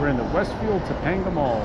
We're in the Westfield Topanga Mall.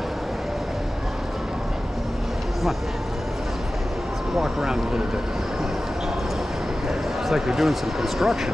Come on. Let's walk around a little bit. Looks like they're doing some construction.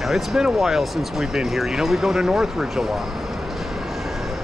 Now, it's been a while since we've been here. You know, we go to Northridge a lot.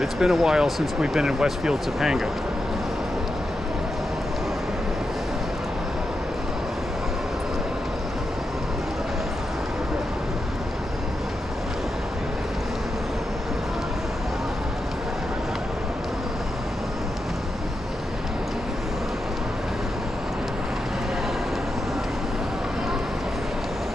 It's been a while since we've been in Westfield Topanga.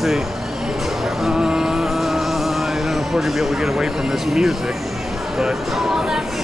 See. Uh, I don't know if we're gonna be able to get away from this music, but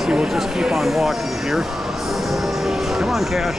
see. We'll just keep on walking here. Come on, Cash.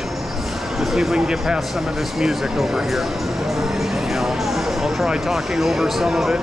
Let's see if we can get past some of this music over here. You know, I'll try talking over some of it,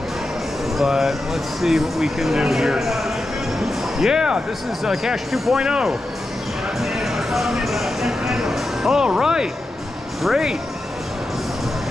but let's see what we can do here. Yeah, this is uh, Cash 2.0. All right, great.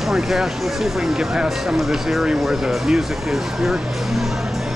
On, Cash, let's see if we can get past some of this area where the music is here.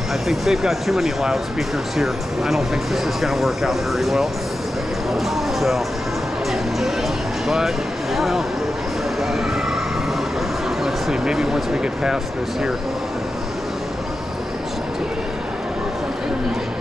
I think they've got too many loudspeakers here. I don't think this is going to work out very well. So, but, well, let's see, maybe once we get past this here.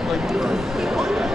Let's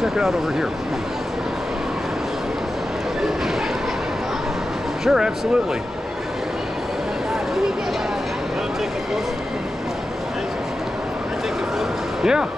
check it out over here. Sure, absolutely. Yeah.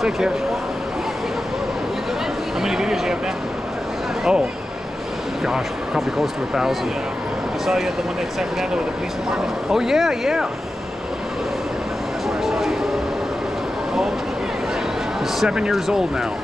Say cash. How many videos do you have now? Oh, gosh, probably close to a thousand. I saw you at the one at Sacramento with the police department. Oh yeah, yeah. He's seven years old now.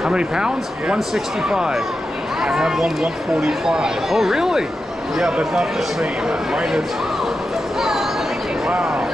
How many pounds? 165. I have one 145. Oh, really? Yeah, but not the same. Mine is. Wow.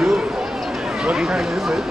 Beautiful. What kind is it?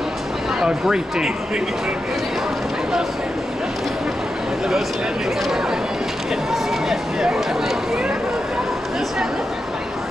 A Great Dane.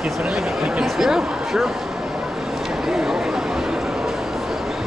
¿Quién suena el que Yeah, sure.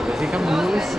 Does he come loose?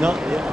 no, yeah.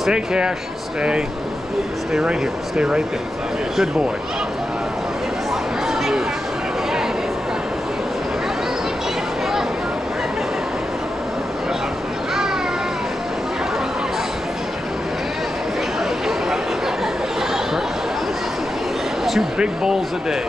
Stay cash. Stay. Stay right here. Stay right there. Good boy. Two big bowls a day.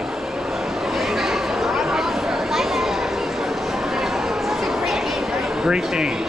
Great Dane.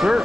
Sure.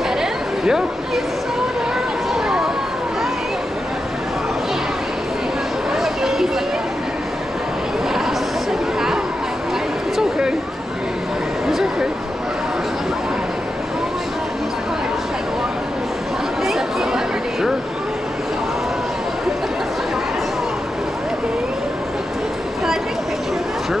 Sure.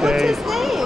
What's Stay.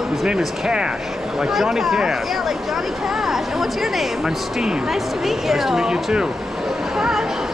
his name? Is Cash, like Hi, Johnny Cash. Yeah, like Johnny Cash. And what's your name? I'm Steve. nice to meet you. Nice to meet you too. Cash.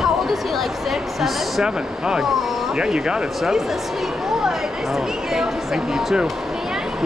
How old is he? Like six, He's seven? seven. Oh, Aw. yeah, you got it. He's Seven. a sweet boy. Nice Oh, to meet you. Thank you too.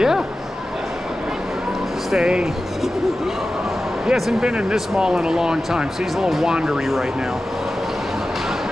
Yeah. Stay. He hasn't been in this mall in a long time, so he's a little wandery right now.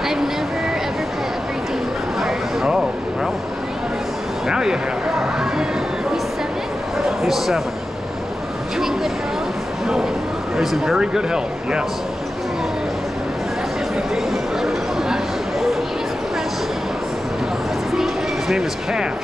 I've never ever pet a Great Dane before. Oh, well. Now you have He's seven. He's seven. and in good health. He's in very good health, yes. He's his name? Is Cash.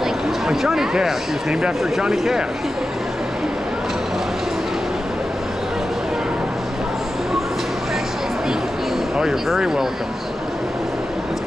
Like Johnny, Like Johnny Cash. He was named after Johnny Cash. Precious. Thank you. Oh, you're very welcome.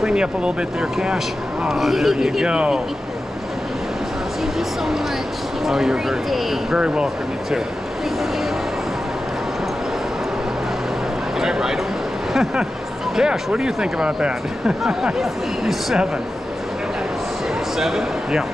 Much. Let's clean you up a little bit there, Cash. Oh, there you go. Thank you so much. You Oh, you're very, day. you're very welcome. You too. Thank you. Can I ride him? Cash, what do you think about that? Oh, he's seven. Seven? Yeah.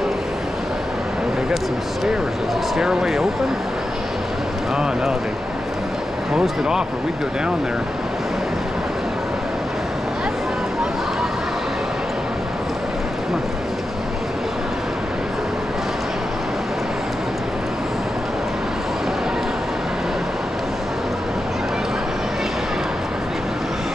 Oh, they got some stairs. Is the stairway open? Oh, no, it off or we'd go down there.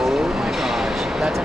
Oh my gosh, that's a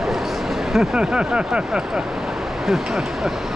horse.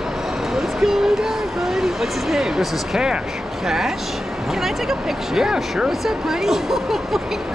What's going on, buddy? What's his name? This is Cash. Cash? Uh-huh. Can I take a picture? Yeah, sure. What's up, buddy?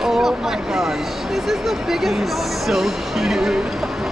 Oh my oh gosh. This is the biggest He's dog. so cute.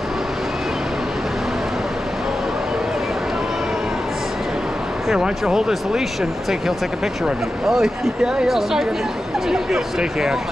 Here, why don't you hold his leash and take? He'll take a picture of you. Oh yeah, yeah. let me Stay, Cash.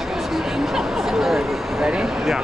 Alright, ready? Yeah.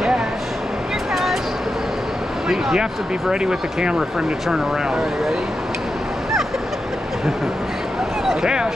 Cash. Here, Cash. You, you have to be ready with the camera for him to turn around. Alright, ready? Cash.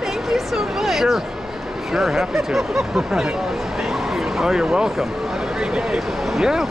Thank you so much. Sure. Sure, happy to. Right. Oh, you're welcome. Have a great day. Yeah.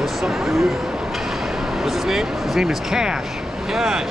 What's up, dude? What's his name? His name is Cash. Cash.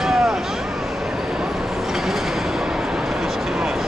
Cash. Fish Cash.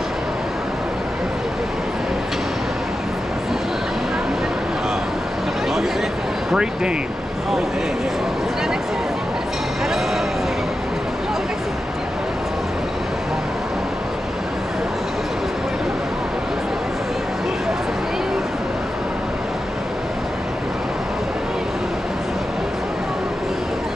Uh, is it? Great Dane. Oh, man.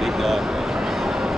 Big dog.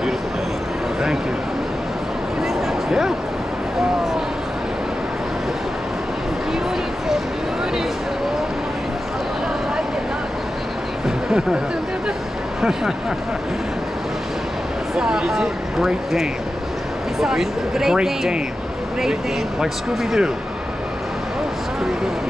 Beautiful dog. Thank you. Yeah. Uh, Great Dane. It's a Great, Great Dane. Dane. Great Dane. Like Scooby Doo. Oh,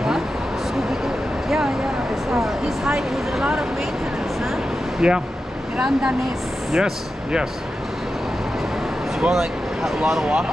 what? Scooby-Doo. Yeah, yeah. It's a, He's high. He's a lot of maintenance, huh? Yeah. Grand Danés. Yes. Yes. You go on like a lot of walks?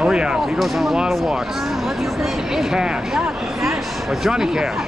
Oh yeah. He goes on a lot of come walks. Ah, what's his name? Cash. Yeah, Cash. Like Johnny Cash.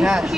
Cash.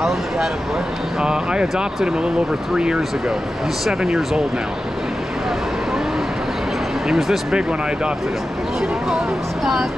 How long have you had him for? Uh, I adopted him a little over three years ago. He's seven years old now. He was this big when I adopted him. Should have called him Scott.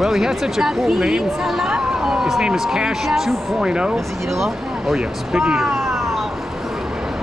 Well, he had such a cool he name. eat a lot, His name is Cash just- 2.0. Does he eat a lot? Oh yes, big eater.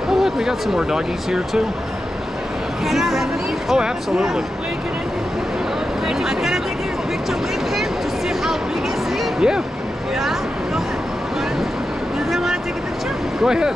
Oh look, we got some more doggies here too. Can I have a Oh, absolutely. Wait, can I take a picture? Can I take a picture with him to see how big is he? Yeah. Yeah? Go ahead. You didn't want to take a picture? Go ahead.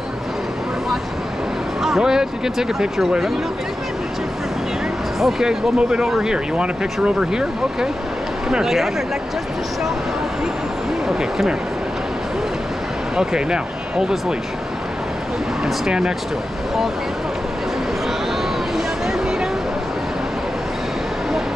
Go ahead. You can take a picture with him. No, take me a picture. Okay, we'll move it over here. You want a picture over here? Okay. Come here, Whatever, Cash. like just to show how big it is. Okay, come here. Okay, now hold his leash and stand next to him.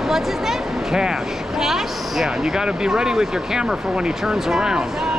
What's his name? Cash. Cash? Yeah, you got to be ready with your camera for when he turns around.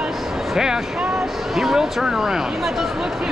Cash. Cash. Cash. He will turn around. Ima, just look here.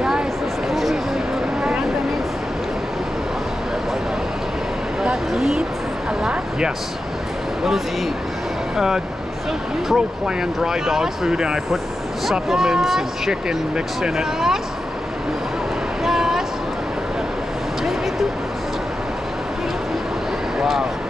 Yeah, it's a story randomness. That eats a lot. Yes. What does he eat? Uh, Pro Plan dry dog food, and I put supplements and chicken mixed in it. Cash. Cash. Baby, do. Wow.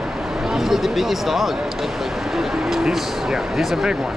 Like the biggest dog. Like, like, He's yeah, he's a big one.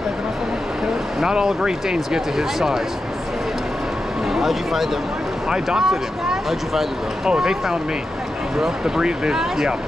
Not all Great Danes get to his size. how'd you find them? I adopted him. How'd you find them though? Oh, they found me. Bro? The breed, the, yeah.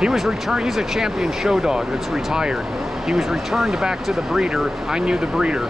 He was returned. He's a champion show dog that's retired. He was returned back to the breeder. I knew the breeder,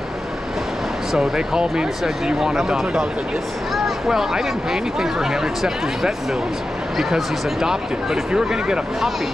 so they called me and said, "Do you want to adopt?" him?" like? Well, I didn't pay anything for him except his vet bills because he's adopted. But if you were going to get a puppy,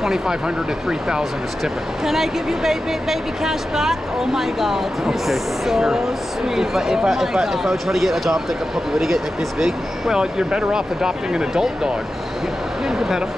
2,500 to 3,000 is typical. Can I give you baby baby cash back? Oh my god. He's Okay, so sure. sweet. If I if oh I if I if I God. would try to get adopt like a puppy, would it get like this big? Well, you're better off adopting an adult dog. You, you can pet him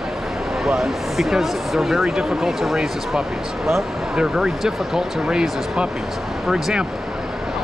What? because they're very difficult to raise as puppies. Huh? they're very difficult to raise as puppies. For example,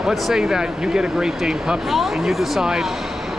let's say that you get a Great Dane puppy and you decide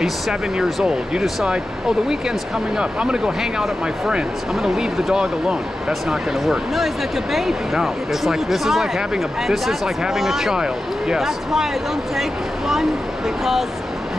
he's seven years old. You decide, oh, the weekend's coming up. I'm going to go hang out at my friends. I'm going to leave the dog alone. That's not going to work. No, it's like a baby. No, a it's like- true this is like having a- And this is that's like having a child. Yes. That's why I don't take one because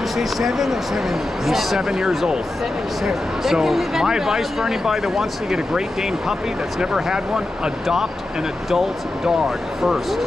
You say seven or seven? He's seven years old. Seven. They So my advice for anybody that wants to get a Great Dane puppy that's never had one, adopt an adult dog first.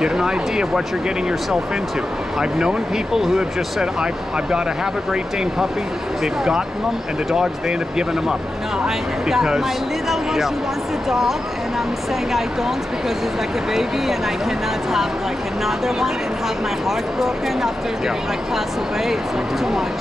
Get an idea of what you're getting yourself into. I've known people who have just said, I, I've got to have a Great Dane puppy. They've gotten them, and the dogs, they end up giving them up. no, I Because- that, my little one yeah. she wants a dog, and I'm saying I don't because it's like a baby, and I cannot have like another one and have my heart broken after they Yeah. like pass away. It's like too mm-hmm. much.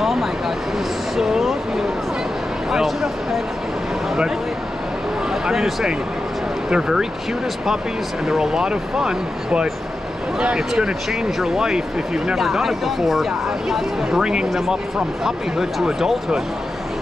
Oh my god, he's so beautiful. I should have picked. But I'm just saying, they're very cute as puppies, and they're a lot of fun, but it's going to change your life if you've never Yeah, done it before. Yeah, I'm not gonna- bringing them up from puppyhood to adulthood.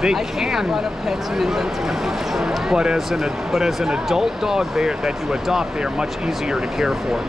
They I can, want to pet him and then take a picture. but as an but as an adult dog there that you adopt, they are much easier to care for.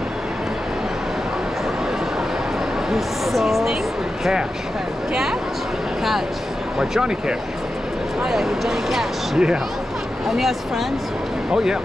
He's so name? sweet. Cash, Catch? Catch. like Johnny Cash. Oh yeah, he's Johnny Cash. Yeah. And he has friends Oh yeah.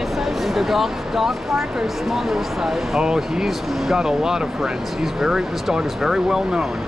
In the dog dog park or smaller size. Oh, he's got a lot of friends. He's very. This dog is very well known.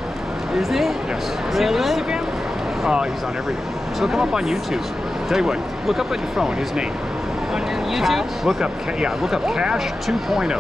Is he? Yes. Really? Uh, he's on everything. So look him up on YouTube. Tell you what, look up on your phone his name. On YouTube Look up, Ca- yeah, look up Cash 2.0.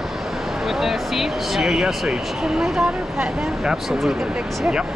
with the C. C A S H. Can my daughter pet him? Absolutely. And take a picture? Yep.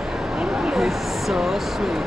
He's so sweet.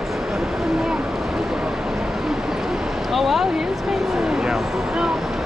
Oh wow, he is amazing. Yeah.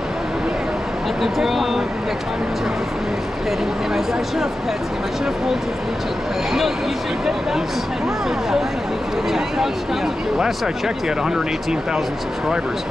At the grove. Like picture of me petting him. I, I should have pet him. I should have held his leash and pet him. No, you should get it back and pet him so it shows that he's Yeah. crouched down with you. Last I checked, he had 118,000 subscribers. Can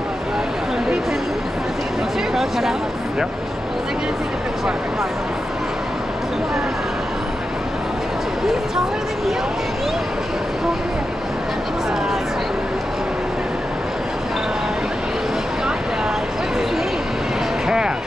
I? Yep. They're gonna take a picture. He's taller than you, Penny? What's his name? Cash,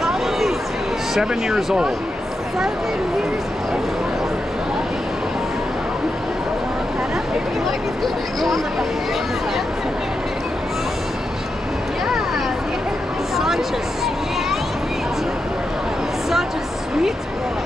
How old seven years old. Seven years Yeah. Such a sweet, such a sweet boy.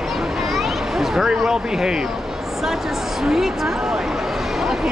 He's very well behaved. Such a sweet boy.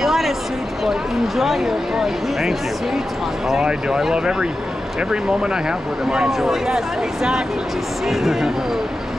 What a sweet boy. Enjoy your boy. He's Thank a you. sweet one. Oh, I do. I love every every moment I have with him. I enjoy. Oh Yes, exactly. To see you.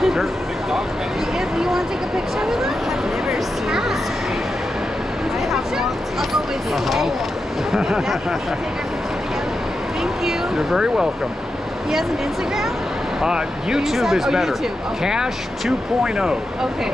Sure. You, you want to take a picture with him? I've never seen this. I have walked. I'll go with you. Uh-huh. Thank you. You're very welcome. He has an Instagram? Uh, YouTube said- is oh, better. YouTube, okay. Cash oh. 2.0. Okay.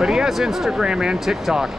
But he has Instagram and TikTok.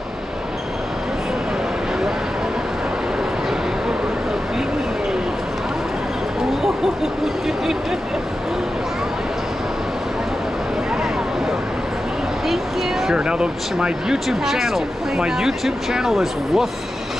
Thank you. Sure. Now, the, my YouTube channel, 2.0. my YouTube channel is Woof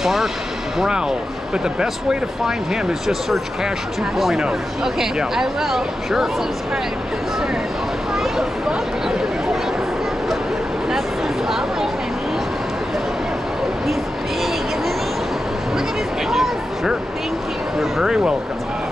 Bark Growl. But the best way to find him is just search Cash 2.0. Okay, Yeah. I will. Sure. I'll subscribe. Sure. That's his lovely, He's big, isn't he? Look at his paws. Sure. Thank you. You're very welcome.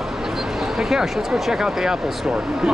Hey, Cash, let's go check out the Apple Store. Come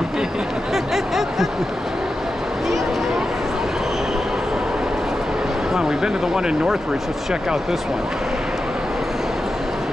on. We've been to the one in Northridge. Let's check out this one.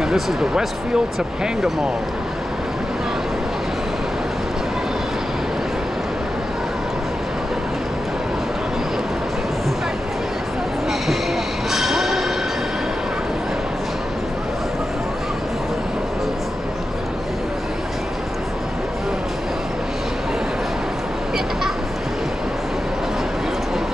And this is the Westfield Topanga Mall.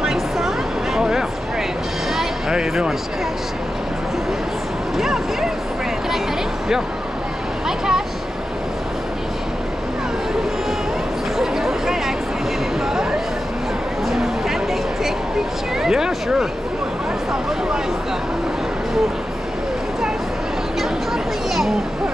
My son? Oh, yeah. Friend. How you doing? Yeah, very friend. Can I pet it? Yeah. Hi, Cash. Can I actually get involved? Can they take pictures? Yeah, sure.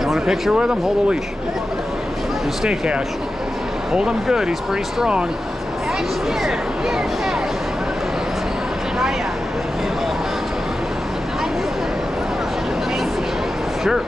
You want a picture with him? Hold the leash. You stay, Cash. Hold him good. He's pretty strong. Sure.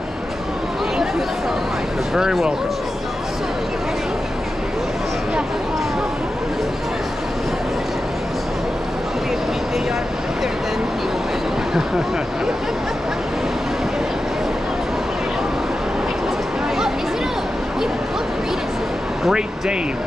You're very welcome. Believe me, they are bigger than human. Oh, is it a... Wait, what breed is it? Great Dane.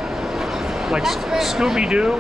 Like That's. Scooby Doo.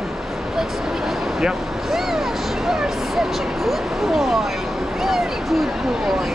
Like Scooby-Doo? Yep. Yes, you are such a good boy. Very good boy.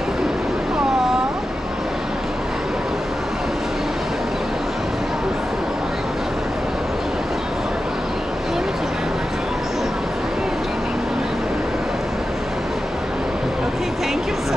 Aww.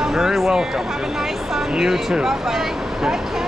Okay, thank you so much. very welcome. Have a nice Sunday. You too. Bye bye. Bye, Cash.